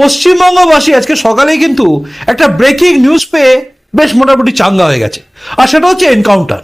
পশ্চিমবঙ্গবাসী আজকে সকালেই কিন্তু একটা ব্রেকিং নিউজ পেয়ে বেশ মোটামুটি চাঙ্গা হয়ে গেছে। আর সেটা হচ্ছে এনকাউন্টার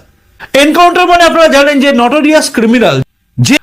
এনকাউন্টার মানে আপনারা জানেন যে নটোরিয়াস ক্রিমিনাল যে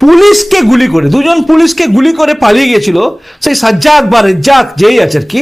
পুলিশকে গুলি করে, দুজন পুলিশকে গুলি করে পালিয়ে গিয়েছিল, সেই সাজ্জাক বা রেজ্জাক যেই আছে আর কি,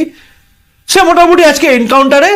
সে মোটামুটি আজকে এনকাউন্টারে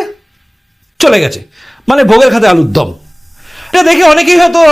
চলে গেছে। মানে ভোগের খাতে আলুর দম এটা দেখে অনেকেই হয়তো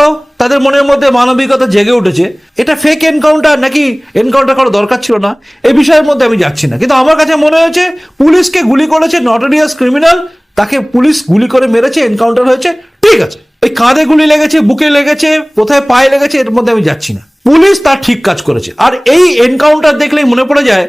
তাদের মনের মধ্যে মানবিকতা জেগে উঠেছে। এটা ফেক এনকাউন্টার নাকি এনকাউন্টার করার দরকার ছিল না? এই বিষয়ের মধ্যে আমি যাচ্ছি না। কিন্তু আমার কাছে মনে হয়েছে, পুলিশকে গুলি করেছে নটোরিয়াস ক্রিমিনাল তাকে পুলিশ গুলি করে মেরেছে এনকাউন্টার হয়েছে। ঠিক আছে, ওই কাঁধে গুলি লেগেছে, বুকে লেগেছে, কোথায় পায়ে লেগেছে, এর মধ্যে আমি যাচ্ছি না। পুলিশ তার ঠিক কাজ করেছে। আর এই এনকাউন্টার দেখলেই মনে পড়ে যায়,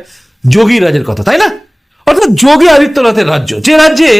যোগী রাজের কথা, তাই না? অর্থাৎ যোগী আদিত্যনাথের রাজ্য। যে রাজ্যে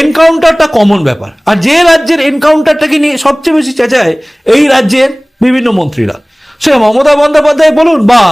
এনকাউন্টারটা কমন ব্যাপার। আর যে রাজ্যের এনকাউন্টারটাকে নিয়ে সবচেয়ে বেশি চেঁচায় এই রাজ্যের বিভিন্ন মন্ত্রীরা। সে মমতা বন্দ্যোপাধ্যায় বলুন বা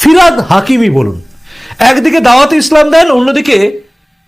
ফিরাদ হাকিমি বলুন। একদিকে দাওয়াত ইসলাম দেন, অন্যদিকে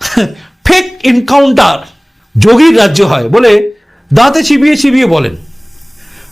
ফেক এনকাউন্টার যোগীর রাজ্য হয় বলে দাঁতে চিবিয়ে চিবিয়ে বলেন।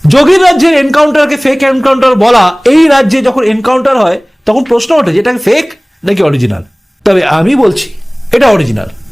যোগীর রাজ্যের এনকাউন্টারকে ফেক এনকাউন্টার বলা, এই রাজ্যে যখন এনকাউন্টার হয়, তখন প্রশ্ন ওঠে যে এটা ফেক নাকি অরিজিনাল তবে আমি বলছি, এটা অরিজিনাল